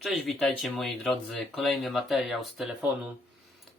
Cześć, witajcie moi drodzy. Kolejny materiał z telefonu.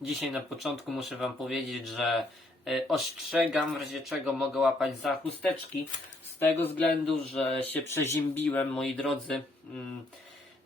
Dzisiaj na początku muszę Wam powiedzieć, że e, ostrzegam, w razie czego mogę łapać za chusteczki. Z tego względu, że się przeziębiłem, moi drodzy. Mm,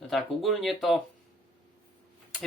No tak, ogólnie to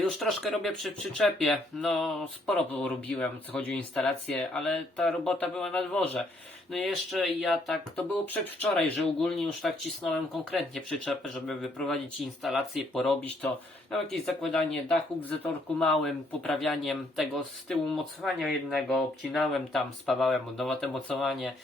już troszkę robię przy przyczepie. No, sporo robiłem, co chodzi o instalację, ale ta robota była na dworze. No i jeszcze ja tak, to było przedwczoraj, że ogólnie już tak cisnąłem konkretnie przyczepę, żeby wyprowadzić instalację, porobić to. No, jakieś zakładanie dachu w zetorku małym, poprawianiem tego z tyłu mocowania jednego, obcinałem tam, spawałem od mocowanie.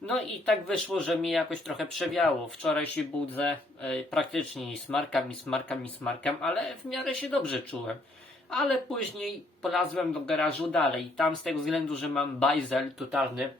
No i tak wyszło, że mi jakoś trochę przewiało. Wczoraj się budzę, praktycznie smarkam, i smarkam, i smarkam, ale w miarę się dobrze czułem. Ale później polazłem do garażu dalej. Tam z tego względu, że mam bajzel totalny,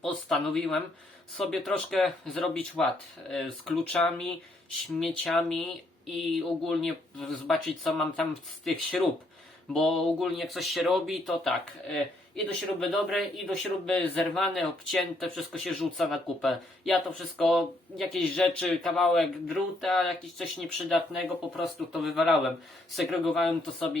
postanowiłem sobie troszkę zrobić ład e, z kluczami, śmieciami i ogólnie zobaczyć, co mam tam z tych śrub. Bo ogólnie jak coś się robi, to tak. e, I do śruby dobre, i do śruby zerwane, obcięte, wszystko się rzuca na kupę. Ja to wszystko, jakieś rzeczy, kawałek druta, jakieś coś nieprzydatnego, po prostu to wywalałem. Segregowałem to sobie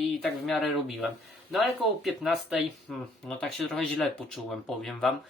i tak w miarę robiłem. No ale koło 15, hmm, no tak się trochę źle poczułem, powiem wam.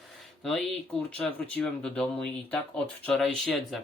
No i kurczę, wróciłem do domu i tak od wczoraj siedzę.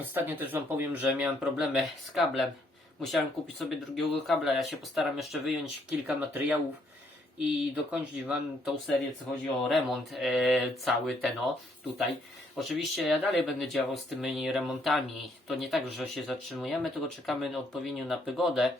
Ostatnio też wam powiem, że miałem problemy z kablem. Musiałem kupić sobie drugiego kabla. Ja się postaram jeszcze wyjąć kilka materiałów i dokończyć wam tą serię, co chodzi o remont e, cały ten o tutaj. Oczywiście ja dalej będę działał z tymi remontami. To nie tak, że się zatrzymujemy, tylko czekamy na odpowiednio na pogodę.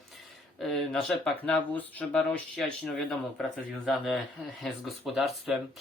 E, na rzepak nawóz trzeba rozsiać, no wiadomo, prace związane z gospodarstwem.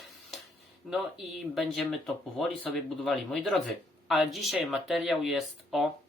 No i będziemy to powoli sobie budowali. Moi drodzy, a dzisiaj materiał jest o,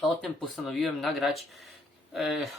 o tym postanowiłem nagrać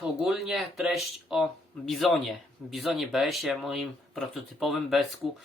ogólnie treść o Bizonie. Bizonie BS-ie, moim prototypowym besku.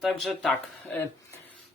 Także tak. E,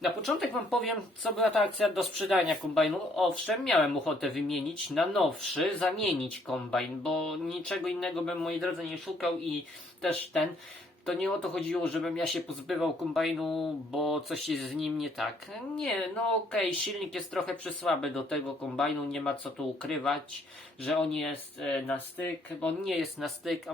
na początek Wam powiem, co była ta akcja do sprzedania kombajnu. Owszem, miałem ochotę wymienić na nowszy, zamienić kombajn, bo niczego innego bym, moi drodzy, nie szukał i też ten. To nie o to chodziło, żebym ja się pozbywał kombajnu, bo coś jest z nim nie tak. Nie, no okej, silnik jest trochę przysłaby do tego kombajnu, nie ma co tu ukrywać, że on jest e, na styk, bo on nie jest na styk, a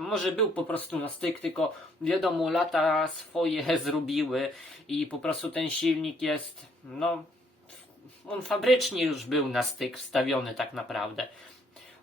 może był po prostu na styk, tylko wiadomo, lata swoje zrobiły i po prostu ten silnik jest, no, on fabrycznie już był na styk wstawiony tak naprawdę.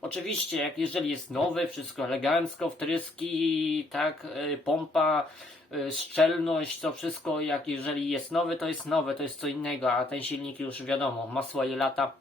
Oczywiście, jak jeżeli jest nowy, wszystko elegancko, wtryski, tak, y, pompa, y, szczelność, to wszystko, jak jeżeli jest nowy, to jest nowe, to jest co innego, a ten silnik już wiadomo, ma swoje lata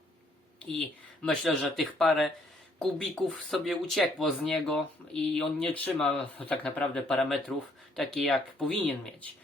i myślę, że tych parę kubików sobie uciekło z niego i on nie trzyma tak naprawdę parametrów takie jak powinien mieć.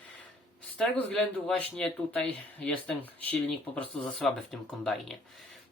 Z tego względu właśnie tutaj jest ten silnik po prostu za słaby w tym kombajnie.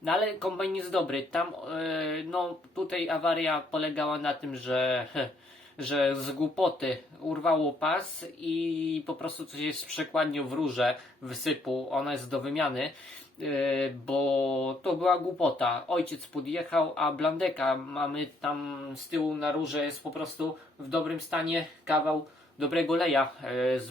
No ale kombajn jest dobry. Tam, e, no tutaj awaria polegała na tym, że, że z głupoty urwało pas i po prostu coś jest z przekładnią w rurze wysypu. Ona jest do wymiany, e, bo to była głupota. Ojciec podjechał, a blandeka mamy tam z tyłu na rurze jest po prostu w dobrym stanie kawał dobrego leja e, z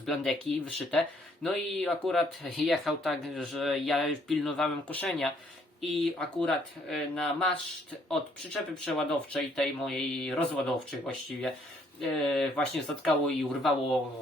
blandeki wyszyte. No i akurat jechał tak, że ja pilnowałem koszenia i akurat e, na maszt od przyczepy przeładowczej, tej mojej rozładowczej właściwie, e, właśnie zatkało i urwało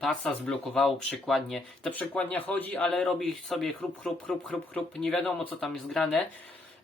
pasa, zblokowało przekładnię. Ta przekładnia chodzi, ale robi sobie chrup, chrup, chrup, chrup, chrup, nie wiadomo co tam jest grane.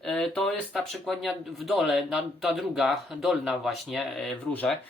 E, To jest ta przekładnia w dole, ta druga, dolna właśnie w rurze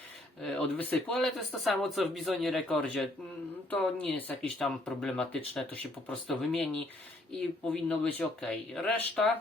od wysypu, ale to jest to samo co w Bizonie Rekordzie. Mm, To nie jest jakieś tam problematyczne, to się po prostu wymieni i powinno być ok. Reszta,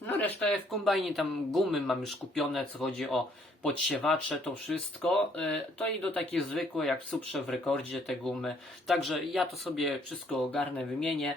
no reszta w kombajnie tam gumy mam już kupione, co chodzi o podsiewacze, to wszystko. Y, To i do takie zwykłe jak w Suprze w Rekordzie te gumy. Także ja to sobie wszystko ogarnę, wymienię.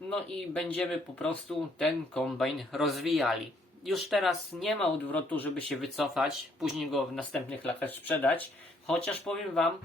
No i będziemy po prostu ten kombajn rozwijali. Już teraz nie ma odwrotu, żeby się wycofać, później go w następnych latach sprzedać. Chociaż powiem Wam,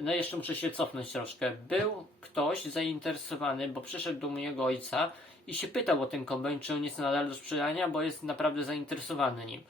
no jeszcze muszę się cofnąć troszkę. Był ktoś zainteresowany, bo przyszedł do mojego ojca i się pytał o ten kombajn, czy on jest nadal do sprzedania, bo jest naprawdę zainteresowany nim.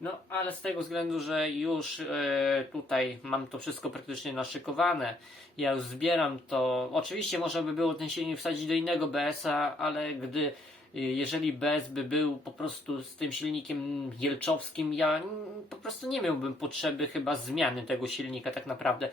No, ale z tego względu, że już e, tutaj mam to wszystko praktycznie naszykowane, ja już zbieram to. Oczywiście można by było ten silnik wsadzić do innego BS-a, ale gdy Jeżeli BS by był po prostu z tym silnikiem jelczowskim, ja po prostu nie miałbym potrzeby chyba zmiany tego silnika tak naprawdę.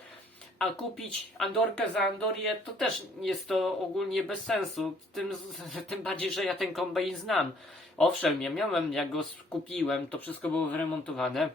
A kupić Andorkę za Andorię to też jest to ogólnie bez sensu. Tym, tym bardziej, że ja ten kombajn znam. Owszem, ja miałem, jak go kupiłem, to wszystko było wyremontowane.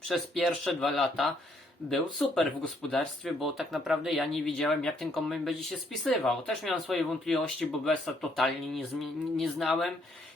Przez pierwsze dwa lata był super w gospodarstwie, bo tak naprawdę ja nie wiedziałem, jak ten kombajn będzie się spisywał. Też miałem swoje wątpliwości, bo BS-a totalnie nie, nie znałem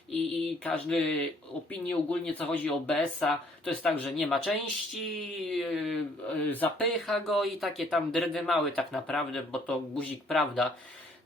i, i każdy opinię ogólnie, co chodzi o BS-a, to jest tak, że nie ma części, yy, yy, zapycha go i takie tam dredy mały tak naprawdę, bo to guzik prawda.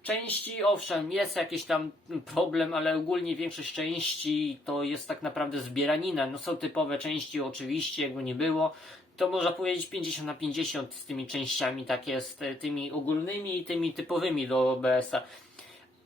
Części, owszem, jest jakiś tam problem, ale ogólnie większość części to jest tak naprawdę zbieranina. No są typowe części, oczywiście, jakby nie było. To można powiedzieć 50 na 50 z tymi częściami, tak jest, e, tymi ogólnymi i tymi typowymi do OBS-a.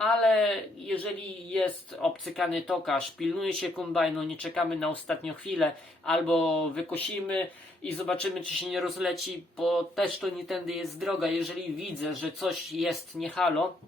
Ale jeżeli jest obcykany tokarz, pilnuje się kombajnu, nie czekamy na ostatnią chwilę, albo wykosimy i zobaczymy, czy się nie rozleci, bo też to nie tędy jest droga. Jeżeli widzę, że coś jest nie halo,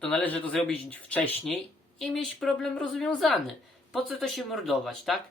to należy to zrobić wcześniej i mieć problem rozwiązany. Po co to się mordować, tak?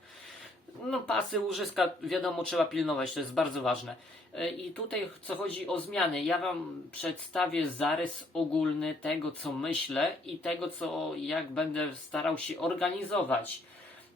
No pasy, łożyska, wiadomo, trzeba pilnować, to jest bardzo ważne. E, I tutaj, co chodzi o zmiany, ja Wam przedstawię zarys ogólny tego, co myślę i tego, co jak będę starał się organizować.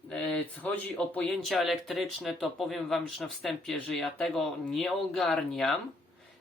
E, Co chodzi o pojęcia elektryczne, to powiem Wam już na wstępie, że ja tego nie ogarniam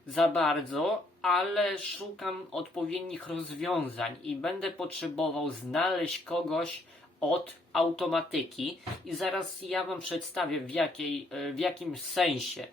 za bardzo, ale szukam odpowiednich rozwiązań i będę potrzebował znaleźć kogoś od automatyki i zaraz ja Wam przedstawię w, jakiej, e, w jakim sensie.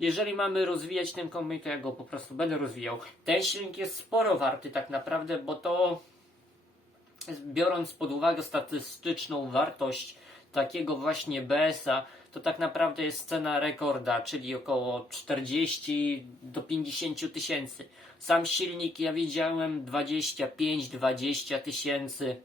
Jeżeli mamy rozwijać ten kombajn, to ja go po prostu będę rozwijał. Ten silnik jest sporo warty tak naprawdę, bo to biorąc pod uwagę statystyczną wartość takiego właśnie BS-a, to tak naprawdę jest cena rekorda, czyli około 40 do 50 tysięcy. Sam silnik ja widziałem 25-20 tysięcy.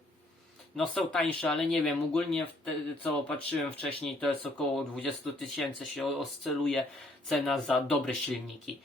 No są tańsze, ale nie wiem, ogólnie wtedy, co patrzyłem wcześniej, to jest około 20 tysięcy się oscyluje cena za dobre silniki.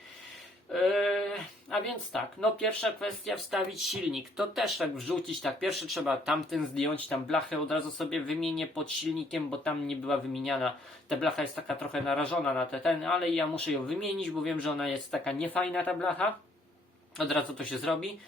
Yy, a więc tak, no pierwsza kwestia wstawić silnik. To też tak wrzucić, tak pierwszy trzeba tamten zdjąć, tam blachę od razu sobie wymienię pod silnikiem, bo tam nie była wymieniana. Ta blacha jest taka trochę narażona na te ten, ale ja muszę ją wymienić, bo wiem, że ona jest taka niefajna ta blacha. Od razu to się zrobi.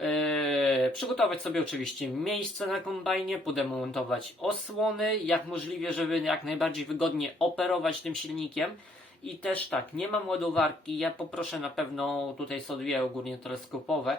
Eee, przygotować sobie oczywiście miejsce na kombajnie, podemontować osłony, jak możliwie, żeby jak najbardziej wygodnie operować tym silnikiem. I też tak, nie mam ładowarki, ja poproszę na pewno, tutaj są dwie ogólnie teleskopowe,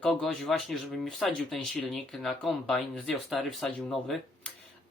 kogoś właśnie, żeby mi wsadził ten silnik na kombajn, zdjął stary, wsadził nowy.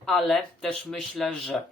Ale też myślę, że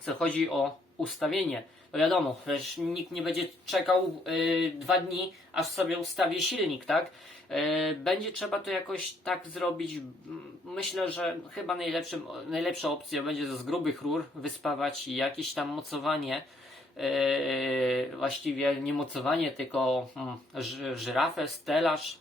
co chodzi o ustawienie, no wiadomo, nikt nie będzie czekał y, dwa dni, aż sobie ustawię silnik, tak? Y, będzie trzeba to jakoś tak zrobić. Myślę, że chyba najlepszym, najlepsza opcja będzie z grubych rur wyspawać jakieś tam mocowanie. y, właściwie nie mocowanie, tylko mm, ży- żyrafę, stelaż,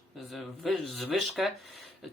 zwyżkę,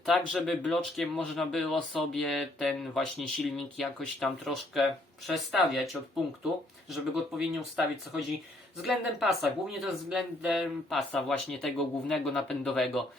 tak żeby bloczkiem można było sobie ten właśnie silnik jakoś tam troszkę przestawiać od punktu, żeby go odpowiednio ustawić, co chodzi względem pasa, głównie to względem pasa właśnie tego głównego napędowego.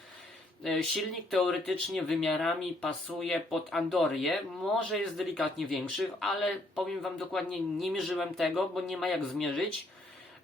E, Silnik teoretycznie wymiarami pasuje pod Andorię, może jest delikatnie większy, ale powiem Wam dokładnie, nie mierzyłem tego, bo nie ma jak zmierzyć,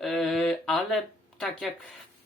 E, ale tak jak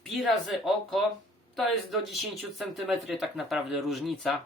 pi razy oko, to jest do 10 cm tak naprawdę różnica,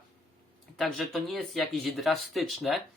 także to nie jest jakieś drastyczne.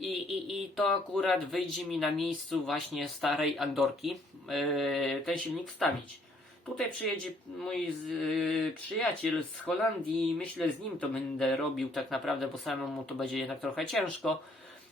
I, i, I to akurat wyjdzie mi na miejscu właśnie starej Andorki yy, ten silnik wstawić. Tutaj przyjedzie mój z, yy, przyjaciel z Holandii i myślę z nim to będę robił tak naprawdę, bo samemu to będzie jednak trochę ciężko.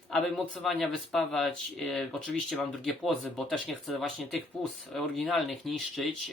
Aby mocowania wyspawać, yy, oczywiście mam drugie płozy, bo też nie chcę właśnie tych płóz oryginalnych niszczyć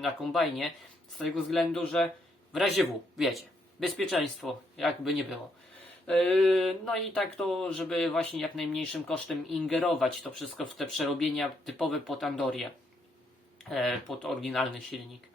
na kombajnie, z tego względu, że w razie W, wiecie, bezpieczeństwo, jakby nie było. Yy, No i tak to, żeby właśnie jak najmniejszym kosztem ingerować to wszystko w te przerobienia typowe pod Andorię, e, pod oryginalny silnik.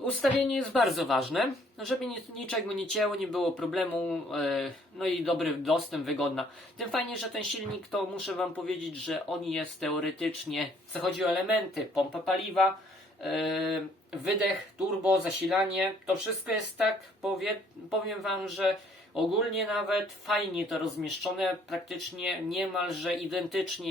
Ustawienie jest bardzo ważne, żeby nic, niczego nie cięło, nie było problemu, e, no i dobry dostęp, wygodna. Tym fajnie, że ten silnik to muszę Wam powiedzieć, że on jest teoretycznie, co chodzi o elementy, pompa paliwa, e, wydech, turbo, zasilanie, to wszystko jest tak, powie, powiem Wam, że Ogólnie nawet fajnie to rozmieszczone, praktycznie niemalże identycznie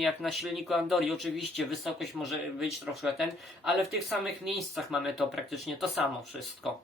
jak na silniku Andori. Oczywiście wysokość może być troszkę ten, ale w tych samych miejscach mamy to praktycznie to samo wszystko.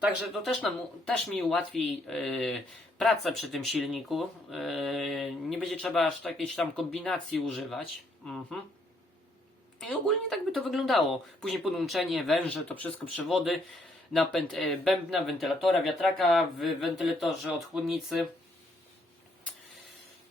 Także to też, nam, też mi ułatwi yy, pracę przy tym silniku. Yy, nie będzie trzeba aż jakiejś tam kombinacji używać. Mhm. I ogólnie tak by to wyglądało. Później podłączenie, węże, to wszystko przewody, napęd e, bębna, wentylatora, wiatraka w wentylatorze od chłodnicy.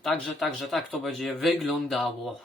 Także, także tak to będzie wyglądało.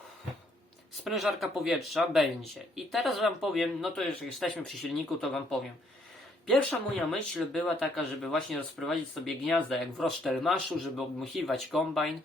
Sprężarka powietrza będzie. I teraz Wam powiem, no to już jesteśmy przy silniku, to Wam powiem. Pierwsza moja myśl była taka, żeby właśnie rozprowadzić sobie gniazda jak w Rosztelmaszu, żeby obmuchiwać kombajn.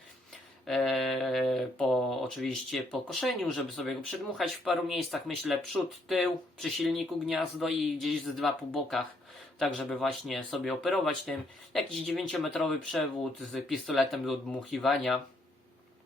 E, po oczywiście po koszeniu, żeby sobie go przedmuchać w paru miejscach, myślę przód, tył, przy silniku gniazdo i gdzieś z dwa po bokach, tak żeby właśnie sobie operować tym. Jakiś 9-metrowy przewód z pistoletem do odmuchiwania,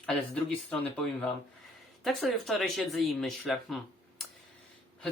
ale z drugiej strony powiem Wam, tak sobie wczoraj siedzę i myślę, hmm,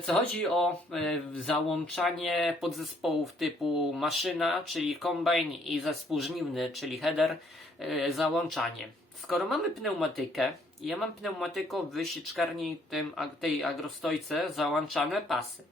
co chodzi o e, załączanie podzespołów typu maszyna, czyli kombajn i zespół żniwny, czyli header, e, załączanie. Skoro mamy pneumatykę, ja mam pneumatyką w sieczkarni tym, tej agrostojce załączane pasy.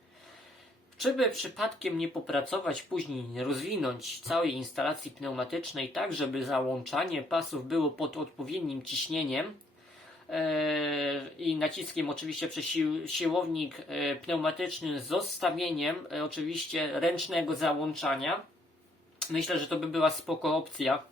Czy by przypadkiem nie popracować później, nie rozwinąć całej instalacji pneumatycznej tak, żeby załączanie pasów było pod odpowiednim ciśnieniem, e, i naciskiem oczywiście przez sił, siłownik e, pneumatyczny z zostawieniem e, oczywiście ręcznego załączania. Myślę, że to by była spoko opcja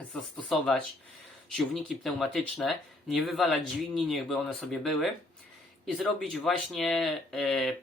zastosować siłowniki pneumatyczne, nie wywalać dźwigni, niechby one sobie były i zrobić właśnie e,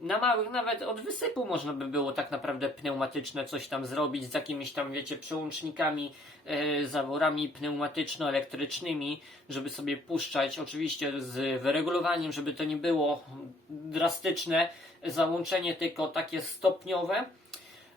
na małych, nawet od wysypu można by było tak naprawdę pneumatyczne coś tam zrobić z jakimiś tam, wiecie, przełącznikami, e, zaworami pneumatyczno-elektrycznymi, żeby sobie puszczać, oczywiście z wyregulowaniem, żeby to nie było drastyczne załączenie, tylko takie stopniowe.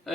Yy,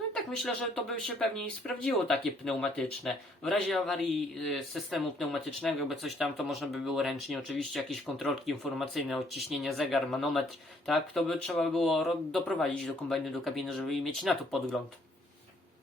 No i tak myślę, że to by się pewnie sprawdziło takie pneumatyczne. W razie awarii yy, systemu pneumatycznego, by coś tam, to można by było ręcznie, oczywiście jakieś kontrolki informacyjne, odciśnienie zegar, manometr, tak, to by trzeba było ro- doprowadzić do kombajnu, do kabiny, żeby mieć na to podgląd.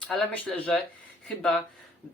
Ale myślę, że chyba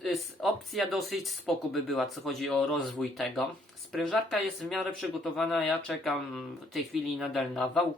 y, s- opcja dosyć spoko by była, co chodzi o rozwój tego. Sprężarka jest w miarę przygotowana, ja czekam w tej chwili nadal na wał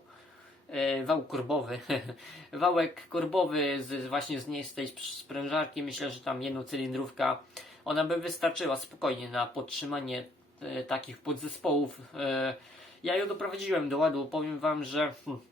wał korbowy, wałek korbowy z, właśnie z niej z tej sprężarki, myślę, że tam jednocylindrówka, ona by wystarczyła spokojnie na podtrzymanie e, takich podzespołów. E, ja ją doprowadziłem do ładu, powiem wam, że hmm,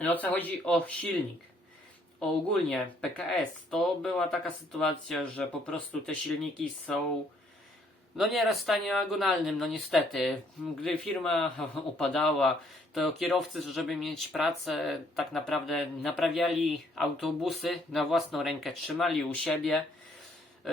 no co chodzi? O silnik, o ogólnie PKS, to była taka sytuacja, że po prostu te silniki są no nieraz w stanie agonalnym, no niestety. Gdy firma upadała, to kierowcy, żeby mieć pracę, tak naprawdę naprawiali autobusy na własną rękę, trzymali u siebie. Yy,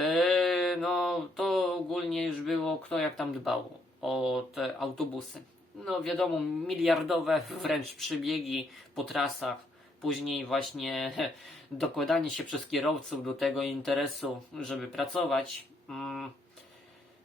no to ogólnie już było kto jak tam dbał o te autobusy. No wiadomo, miliardowe wręcz przybiegi po trasach. Później właśnie dokładanie się przez kierowców do tego interesu, żeby pracować.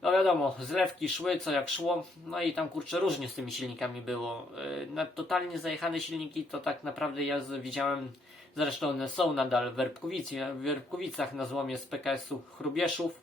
No wiadomo, zlewki szły co jak szło, no i tam kurczę różnie z tymi silnikami było. Yy, Na totalnie zajechane silniki to tak naprawdę ja widziałem, zresztą one są nadal w, Werbkowicy, w Werbkowicach na złomie z PKS-u Chrubieszów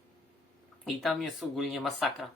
i tam jest ogólnie masakra.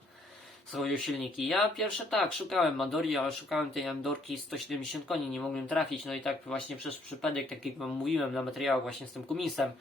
co chodzi o silniki. Ja pierwsze tak, szukałem Andori, ale szukałem tej Andorki 170 koni, nie mogłem trafić, no i tak właśnie przez przypadek, tak jak wam mówiłem na materiałach właśnie z tym kumisem,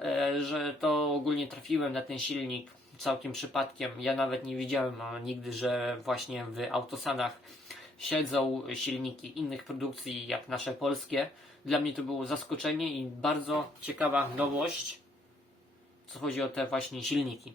e, że to ogólnie trafiłem na ten silnik całkiem przypadkiem. Ja nawet nie widziałem nigdy, że właśnie w autosanach siedzą silniki innych produkcji jak nasze polskie. Dla mnie to było zaskoczenie i bardzo ciekawa nowość, co chodzi o te właśnie silniki.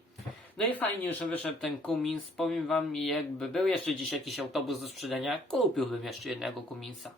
No i fajnie, że wyszedł ten Cummins. Powiem wam, jakby był jeszcze dziś jakiś autobus do sprzedania, kupiłbym jeszcze jednego Cumminsa.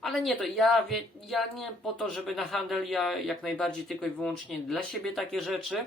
Ale nie to, ja, wie, ja nie po to, żeby na handel, ja jak najbardziej tylko i wyłącznie dla siebie takie rzeczy.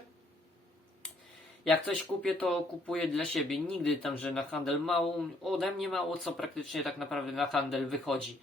Jak coś kupię, to kupuję dla siebie. Nigdy tam, że na handel mało, ode mnie mało co praktycznie tak naprawdę na handel wychodzi.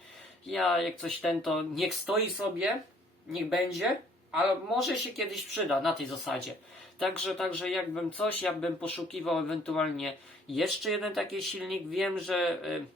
Ja jak coś ten, to niech stoi sobie, niech będzie, ale może się kiedyś przyda na tej zasadzie. Także, także jakbym coś, ja bym poszukiwał ewentualnie jeszcze jeden taki silnik. Wiem, że y,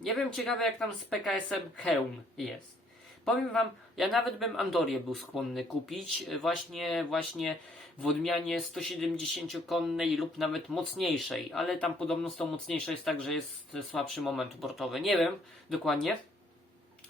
nie wiem, ciekawe jak tam z PKS-em hełm jest. Powiem wam, ja nawet bym Andorię był skłonny kupić, y, właśnie, właśnie w odmianie 170-konnej lub nawet mocniejszej, ale tam podobno z tą mocniejszą jest tak, że jest słabszy moment obrotowy. Nie wiem dokładnie,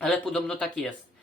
ale podobno tak jest.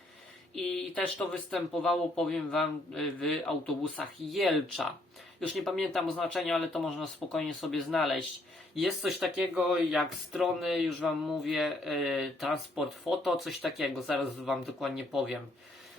I też to występowało, powiem Wam, w autobusach Jelcza. Już nie pamiętam oznaczenia, ale to można spokojnie sobie znaleźć. Jest coś takiego jak strony, już Wam mówię, y, transport foto, coś takiego, zaraz Wam dokładnie powiem.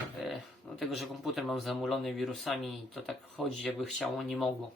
Y, dlatego, że komputer mam zamulony wirusami to tak chodzi, jakby chciało, nie mogło.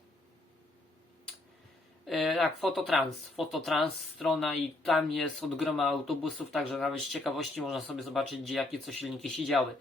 E, Tak, Fototrans. Fototrans strona i tam jest od groma autobusów, także nawet z ciekawości można sobie zobaczyć, gdzie jakie co silniki się działy.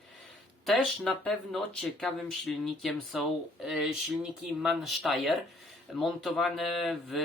Też na pewno ciekawym silnikiem są e, silniki Mansteyr, montowane w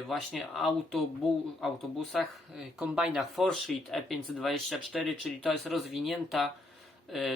e, właśnie autobu autobusach, kombajnach Forsheet E524, czyli to jest rozwinięta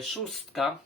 szóstka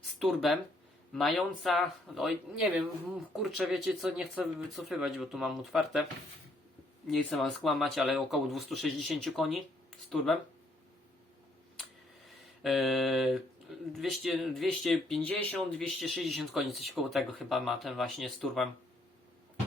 z turbem, mająca, no nie wiem, kurczę, wiecie co, nie chcę wycofywać, bo tu mam otwarte. Nie chcę wam skłamać, ale około 260 koni z turbem. Eee, 200, 250, 260 koni, coś koło tego chyba ma ten właśnie z turbem.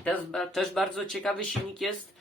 Też, też bardzo ciekawy silnik jest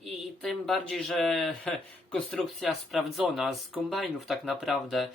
i tym bardziej, że konstrukcja sprawdzona z kombajnów tak naprawdę e,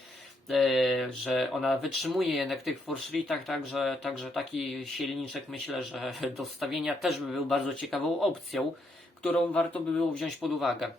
że ona wytrzymuje jednak tych forshlitach, także, także taki silniczek myślę, że do stawienia też by był bardzo ciekawą opcją, którą warto by było wziąć pod uwagę.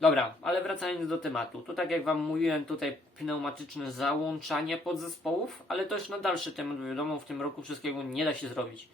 Dobra, ale wracając do tematu. To tak jak Wam mówiłem, tutaj pneumatyczne załączanie podzespołów, ale to już na dalszy temat, wiadomo, w tym roku wszystkiego nie da się zrobić.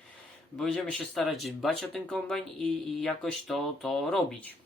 Będziemy się starać dbać o ten kombajn i, i jakoś to, to robić.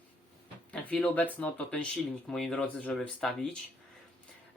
Na chwilę obecną to ten silnik, moi drodzy, żeby wstawić.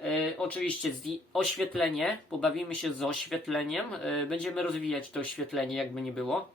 E, oczywiście oświetlenie, pobawimy się z oświetleniem, e, będziemy rozwijać to oświetlenie, jakby nie było.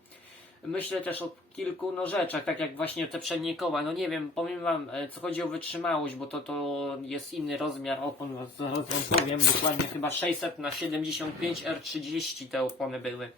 Myślę też o kilku no, rzeczach, tak jak właśnie te przednie koła. No nie wiem, powiem Wam, e, co chodzi o wytrzymałość, bo to, to jest inny rozmiar opon, zaraz Wam powiem, dokładnie chyba 600 na 75 R30 te opony były.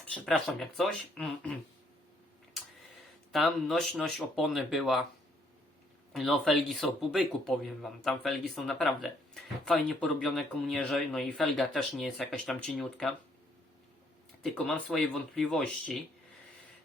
Przepraszam, jak coś. Tam nośność opony była no, felgi są po byku, powiem wam. Tam felgi są naprawdę fajnie porobione komunierze, no i felga też nie jest jakaś tam cieniutka. Tylko mam swoje wątpliwości.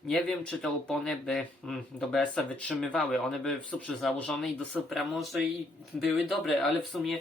Nie wiem, czy te opony by mm, do BS-a wytrzymywały. One by w suprze założone i do Supra może i były dobre, ale w sumie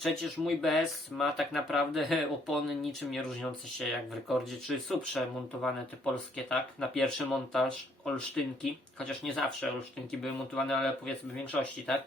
przecież mój BS ma tak naprawdę opony niczym nie różniące się jak w rekordzie czy Suprze montowane te polskie, tak? Na pierwszy montaż olsztynki, chociaż nie zawsze olsztynki były montowane, ale powiedzmy w większości, tak?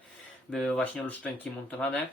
Były właśnie olsztynki montowane.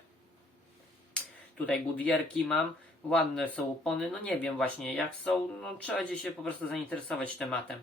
Tutaj Goodyearki mam. Ładne są opony, no nie wiem właśnie jak są, no trzeba gdzieś się po prostu zainteresować tematem.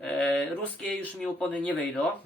E, ruskie już mi opony nie wejdą, e,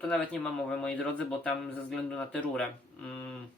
to nawet nie ma mowy moi drodzy, bo tam ze względu na tę rurę, mm,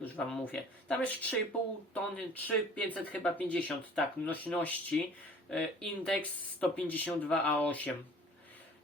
już wam mówię, tam jest 3,5 tony, 3,500 chyba 50, tak, nośności, e, indeks 152 A8.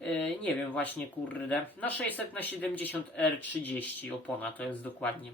E, nie wiem właśnie kurde, na 600 na 70 R30 opona to jest dokładnie.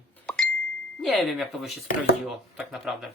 Nie wiem, jak to by się sprawdziło, tak naprawdę.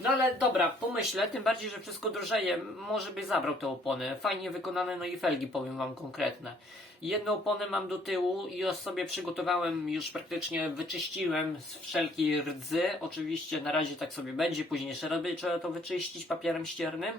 No ale dobra, pomyślę, tym bardziej, że wszystko drożeje, może by zabrał te opony. Fajnie wykonane, no i felgi, powiem wam konkretne. Jedną oponę mam do tyłu i już sobie przygotowałem, już praktycznie wyczyściłem z wszelkiej rdzy. Oczywiście na razie tak sobie będzie, później jeszcze będzie trzeba to wyczyścić papierem ściernym.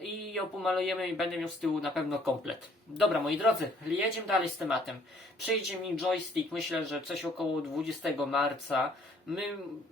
I ją pomalujemy i będę miał z tyłu na pewno komplet. Dobra, moi drodzy, jedziemy dalej z tematem. Przyjdzie mi joystick, myślę, że coś około 20 marca. My,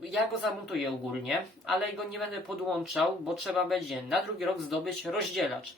ja go zamontuję ogólnie, ale go nie będę podłączał, bo trzeba będzie na drugi rok zdobyć rozdzielacz.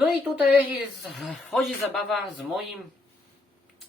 No i tutaj chodzi zabawa z moim,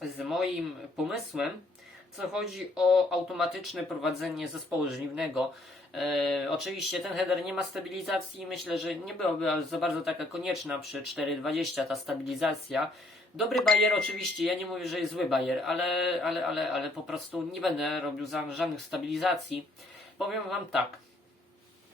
z moim pomysłem, co chodzi o automatyczne prowadzenie zespołu żniwnego. E, oczywiście ten header nie ma stabilizacji, myślę, że nie byłaby za bardzo taka konieczna przy 4.20 ta stabilizacja. Dobry bajer oczywiście, ja nie mówię, że jest zły bajer, ale, ale, ale, ale po prostu nie będę robił żadnych stabilizacji. Powiem Wam tak,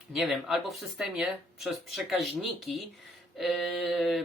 nie wiem, albo w systemie przez przekaźniki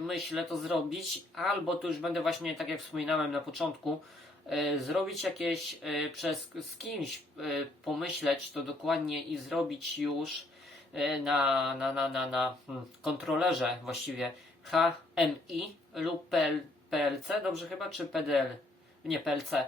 myślę to zrobić, albo tu już będę właśnie, tak jak wspominałem na początku, yy, zrobić jakieś yy, przez z kimś yy, pomyśleć to dokładnie i zrobić już yy, na, na, na, na, na hmm, kontrolerze właściwie HMI lub PL, PLC, dobrze chyba, czy PDL? Nie, PLC.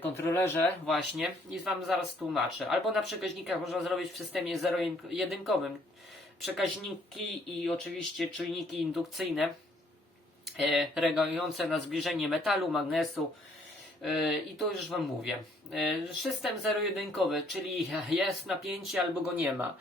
Kontrolerze właśnie i wam zaraz tłumaczę. Albo na przekaźnikach można zrobić w systemie zero-jedynkowym. Przekaźniki i oczywiście czujniki indukcyjne e, reagujące na zbliżenie metalu, magnesu, E, I to już Wam mówię. E, System zero-jedynkowy, czyli jest napięcie albo go nie ma.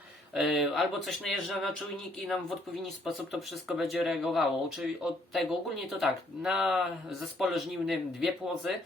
Albo coś najeżdża na czujnik i nam w odpowiedni sposób to wszystko będzie reagowało. Czyli od tego ogólnie to tak, na zespole żniwnym dwie płozy,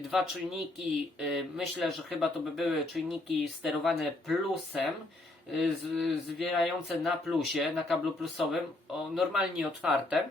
dwa czujniki, myślę, że chyba to by były czujniki sterowane plusem, z- zwierające na plusie, na kablu plusowym, o, normalnie otwarte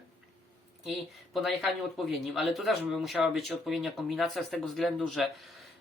i po najechaniu odpowiednim, ale tu też by musiała być odpowiednia kombinacja z tego względu, że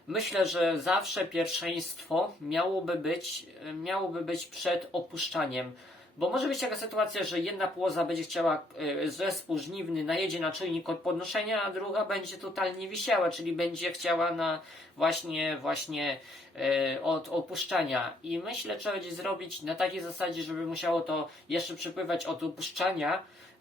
myślę, że zawsze pierwszeństwo miałoby być, miałoby być przed opuszczaniem. Bo może być taka sytuacja, że jedna płoza będzie chciała, e, zespół żniwny najedzie na czujnik od podnoszenia, a druga będzie totalnie wisiała, czyli będzie chciała na właśnie, właśnie e, od opuszczania. I myślę, trzeba będzie zrobić na takiej zasadzie, żeby musiało to jeszcze przepływać od opuszczania,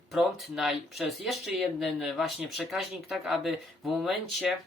prąd na, przez jeszcze jeden właśnie przekaźnik, tak aby w momencie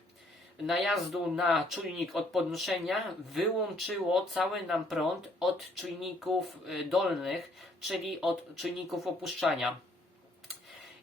najazdu na czujnik od podnoszenia wyłączyło cały nam prąd od czujników y, dolnych, czyli od czujników opuszczania.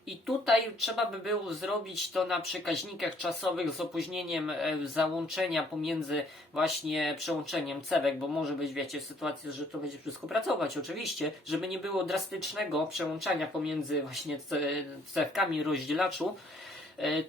I tutaj trzeba by było zrobić to na przekaźnikach czasowych z opóźnieniem e, załączenia pomiędzy właśnie przełączeniem cewek, bo może być, wiecie, sytuacja, że to będzie wszystko pracować, oczywiście, żeby nie było drastycznego przełączania pomiędzy właśnie ce- cewkami rozdzielaczu, e,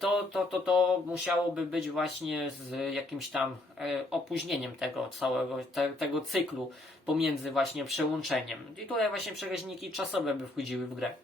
to, to, to, to musiałoby być właśnie z jakimś tam e, opóźnieniem tego całego, te, tego cyklu pomiędzy właśnie przełączeniem. I tutaj właśnie przekaźniki czasowe by wchodziły w grę.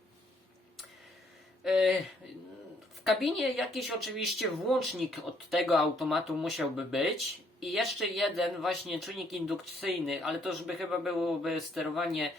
E, W kabinie jakiś oczywiście włącznik od tego automatu musiałby być i jeszcze jeden właśnie czujnik indukcyjny, ale to już by chyba byłoby sterowanie e,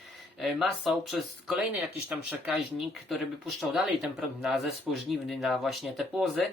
masą przez kolejny jakiś tam przekaźnik, który by puszczał dalej ten prąd na zespół żniwny, na właśnie te płozy.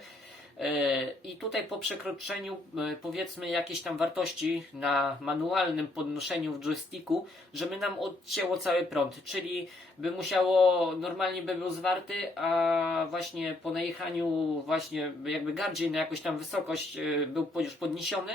E, I tutaj po przekroczeniu e, powiedzmy jakiejś tam wartości na manualnym podnoszeniu w joysticku, żeby nam odcięło cały prąd, czyli by musiało, normalnie by był zwarty, a właśnie po najechaniu właśnie jakby gardziej na jakąś tam wysokość e, był już podniesiony,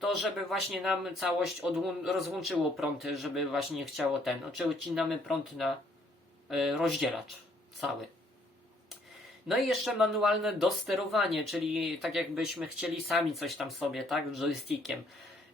to żeby właśnie nam całość rozłączyło prąd, żeby właśnie chciało ten, czy odcinamy prąd na e, rozdzielacz cały. No i jeszcze manualne dosterowanie, czyli tak jakbyśmy chcieli sami coś tam sobie, tak, joystickiem.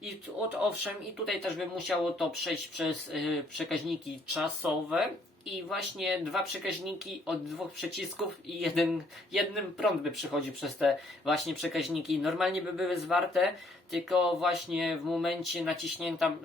I od, owszem, i tutaj też by musiało to przejść przez y, przekaźniki czasowe i właśnie dwa przekaźniki od dwóch przycisków i jeden, jednym prąd by przychodzi przez te właśnie przekaźniki. Normalnie by były zwarte, tylko właśnie w momencie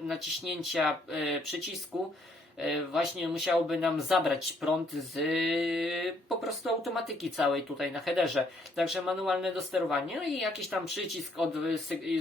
naciśnięcia y, przycisku e, właśnie musiałoby nam zabrać prąd z e, po prostu automatyki całej tutaj na headerze. Także manualne dosterowanie no i jakiś tam przycisk od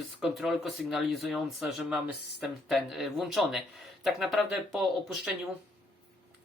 z kontrolko sygnalizujące, że mamy system ten włączony. Tak naprawdę po opuszczeniu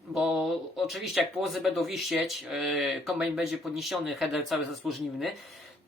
bo oczywiście jak płozy będą wisieć, yy, kombajn będzie podniesiony, header cały zasłużniwny,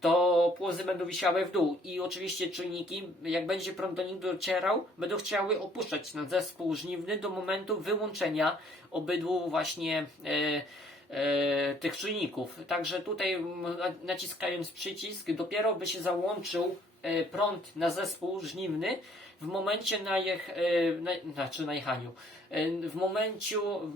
to płozy będą wisiały w dół i oczywiście czujniki, jak będzie prąd do nich docierał, będą chciały opuszczać ten zespół żniwny do momentu wyłączenia obydwu właśnie e, e, tych czujników. Także tutaj na- naciskając przycisk, dopiero by się załączył e, prąd na zespół żniwny w momencie najech, e, na, znaczy najechaniu, e, w, momenciu, w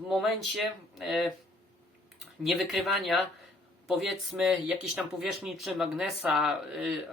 momencie e, niewykrywania powiedzmy jakiejś tam powierzchni czy magnesa,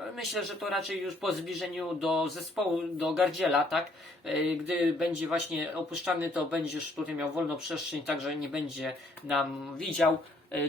y, myślę, że to raczej już po zbliżeniu do zespołu, do gardziela, tak? Y, Gdy będzie właśnie opuszczany, to będziesz tutaj miał wolną przestrzeń, także nie będzie nam widział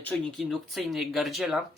czujnik indukcyjny gardziela.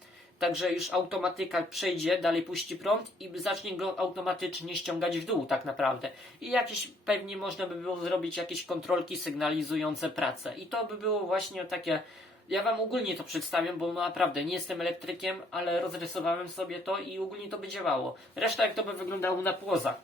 Także już automatyka przejdzie, dalej puści prąd i zacznie go automatycznie ściągać w dół tak naprawdę. I jakieś pewnie można by było zrobić jakieś kontrolki sygnalizujące pracę. I to by było właśnie takie ja wam ogólnie to przedstawiam, bo naprawdę nie jestem elektrykiem, ale rozrysowałem sobie to i ogólnie to by działało. Reszta jak to by wyglądało na płozach.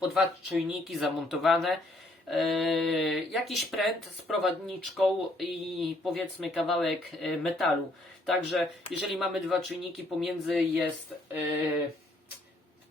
Po dwa czujniki zamontowane, jakiś pręt z prowadniczką i powiedzmy kawałek e, metalu. Także jeżeli mamy dwa czujniki, pomiędzy jest e,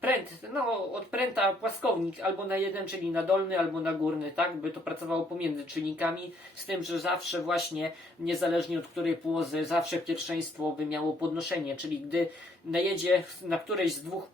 pręt, no od pręta płaskownik albo na jeden, czyli na dolny, albo na górny, tak, by to pracowało pomiędzy czynnikami, z tym, że zawsze właśnie, niezależnie od której płozy, zawsze pierwszeństwo by miało podnoszenie, czyli gdy najedzie na którejś z dwóch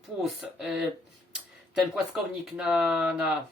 y, ten płaskownik na, na,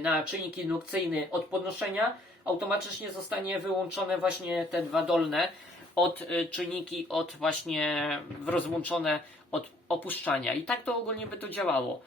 na czynnik indukcyjny od podnoszenia, automatycznie zostanie wyłączone właśnie te dwa dolne od y, czynniki od właśnie rozłączone od opuszczania. I tak to ogólnie by to działało.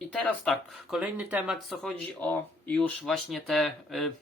I teraz tak, kolejny temat, co chodzi o już właśnie te y,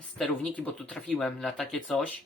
sterowniki, bo tu trafiłem na takie coś.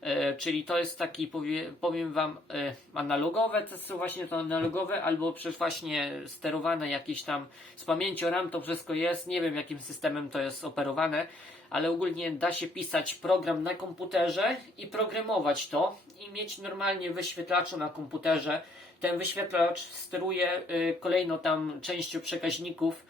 E, czyli to jest taki, powie, powiem Wam, e, analogowe, to są właśnie to analogowe, albo przez właśnie sterowane jakieś tam z pamięcią RAM, to wszystko jest, nie wiem jakim systemem to jest operowane, ale ogólnie da się pisać program na komputerze i programować to i mieć normalnie wyświetlaczu na komputerze. Ten wyświetlacz steruje e, kolejną tam częścią przekaźników,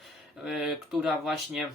która właśnie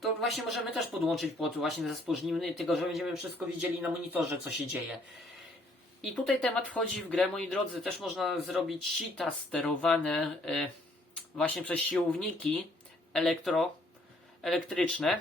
to właśnie możemy też podłączyć pod właśnie zespół żniwny, tylko że będziemy wszystko widzieli na monitorze, co się dzieje. I tutaj temat wchodzi w grę, moi drodzy, też można zrobić sita sterowane y, właśnie przez siłowniki elektro, elektryczne,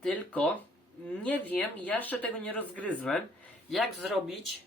tylko nie wiem, ja jeszcze tego nie rozgryzłem, jak zrobić...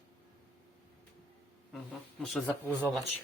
Mhm, muszę zapauzować.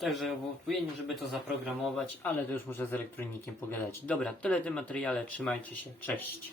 Także w odpowiednim, żeby to zaprogramować, ale to już muszę z elektronikiem pogadać. Dobra, tyle w tym materiale, trzymajcie się, cześć.